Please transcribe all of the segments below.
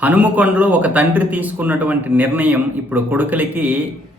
హనుమకొండలో ఒక తండ్రి తీసుకున్నటువంటి నిర్ణయం ఇప్పుడు కొడుకులకి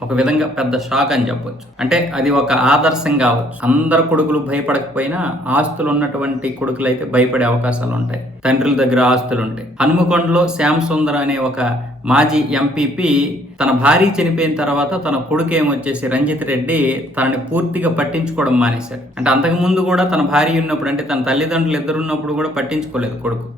ఒక విధంగా పెద్ద షాక్ అని చెప్పొచ్చు. అంటే అది ఒక ఆదర్శం కావచ్చు. అందరు కొడుకులు భయపడకపోయినా ఆస్తులు ఉన్నటువంటి కొడుకులు అయితే భయపడే అవకాశాలు ఉంటాయి. తండ్రుల దగ్గర ఆస్తులు ఉంటాయి హనుమకొండలో శ్యామ్ సుందర్ అనే ఒక మాజీ ఎంపీపీ తన భార్య చనిపోయిన తర్వాత తన కొడుకు ఏమొచ్చేసి రంజిత్ రెడ్డి తనని పూర్తిగా పట్టించుకోవడం మానేశాడు. అంటే అంతకు ముందు కూడా తన భార్య ఉన్నప్పుడు అంటే తన తల్లిదండ్రులు ఇద్దరు ఉన్నప్పుడు కూడా పట్టించుకోలేదు కొడుకు.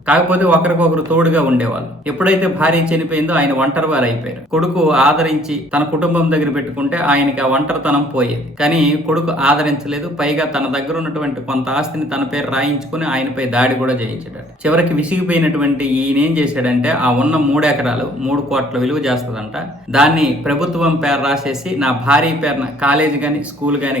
కాకపోతే ఒకరికొకరు తోడుగా ఉండేవాళ్ళు. ఎప్పుడైతే భార్య చనిపోయిందో ఆయన ఒంటరి వారు అయిపోయారు. కొడుకు ఆదరించి తన కుటుంబం దగ్గర పెట్టుకుంటే ఆయనకి ఆ ఒంటరితనం పోయేది. కానీ కొడుకు ఆదరించలేదు. పైగా తన దగ్గర ఉన్నటువంటి కొంత ఆస్తిని తన పేరు రాయించుకుని ఆయనపై దాడి కూడా చేయించాడు చివరికి విసిగిపోయినటువంటి ఈయన ఏం చేశాడంటే ఆ ఉన్న మూడు ఎకరాలు మూడు కోట్ల విలువ చేస్తుందంట. దాన్ని ప్రభుత్వం పేరు రాసేసి నా భార్య పేరున కాలేజ్ కానీ స్కూల్ గాని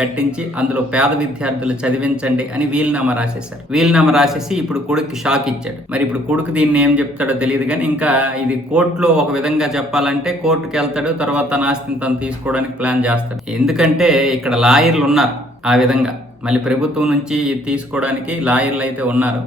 కట్టించి అందులో పేద విద్యార్థులు చదివించండి అని వీలునామా రాసేశారు. వీలునామా రాసేసి ఇప్పుడు కొడుకు షాక్ ఇచ్చాడు. మరి ఇప్పుడు కొడుకు దీన్ని ఏం చెప్తాడో తెలియదు కానీ ఇంకా ఇది కోర్టులో ఒక విధంగా చెప్పాలంటే కోర్టుకి వెళ్తాడు తర్వాత తన ఆస్తిని తను తీసుకోవడానికి ప్లాన్ చేస్తాడు. ఎందుకంటే ఇక్కడ లాయర్లు ఉన్నారు ఆ విధంగా. మళ్ళీ ప్రభుత్వం నుంచి తీసుకోవడానికి లాయర్లు అయితే ఉన్నారు.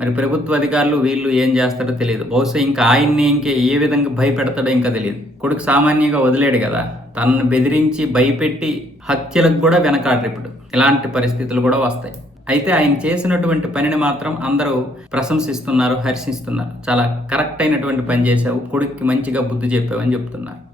మరి ప్రభుత్వ అధికారులు వీళ్ళు ఏం చేస్తారో తెలియదు. బహుశా ఇంకా ఆయన్ని ఇంకే ఏ విధంగా భయపెడతాడో ఇంకా తెలియదు. కొడుకు సామాన్యంగా వదిలేడు కదా. తనను బెదిరించి భయపెట్టి హత్యలకు కూడా వెనకాడరు ఇప్పుడు. ఇలాంటి పరిస్థితులు కూడా వస్తాయి. అయితే ఆయన చేసినటువంటి పనిని మాత్రం అందరూ ప్రశంసిస్తున్నారు హర్షిస్తున్నారు. చాలా కరెక్ట్ అయినటువంటి పని చేశావు. కొడుక్కి మంచిగా బుద్ధి చెప్పావని చెప్తున్నారు.